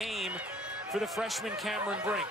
game for the freshman Cameron Brink.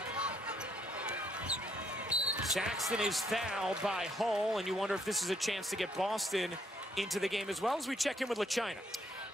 Jackson is fouled by Hull, and you wonder if this is a chance to get Boston into the game as well as we check in with LaChina.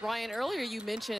Ryan, earlier you mentioned